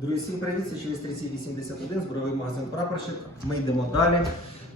Друзі, всім привіт, це через 3081, збройний магазин прапорщик. Ми йдемо далі.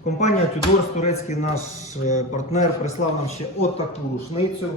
Компанія Тюдорс, турецький наш е, партнер, прислав нам ще отаку рушницю.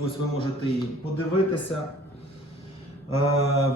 Ось ви можете її подивитися. Е,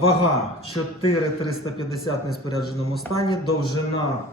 Вага 4350 в неспорядженому стані, довжина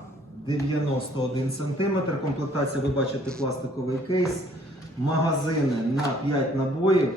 91 см. Комплектація, ви бачите, пластиковий кейс, магазини на 5 набоїв.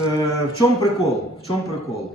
Е, В чому прикол? В чому прикол?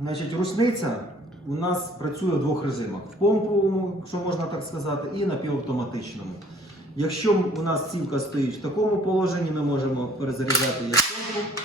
Значить, рушниця у нас працює в двох режимах: в помповому, що можна так сказати, і напівавтоматичному. Якщо у нас цівка стоїть в такому положенні, ми можемо перезаряджати як помпу.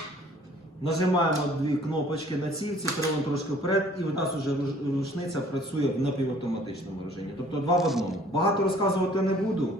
Нажимаємо дві кнопочки на цівці, керуємо трошки вперед, і у нас вже рушниця працює в напівавтоматичному режимі. Тобто два в одному. Багато розказувати не буду,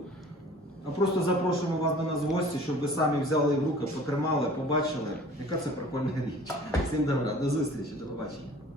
а просто запрошуємо вас до нас в гості, щоб ви самі взяли в руки, потримали, побачили, яка це прикольна річ. Всім добра, до зустрічі, до побачення.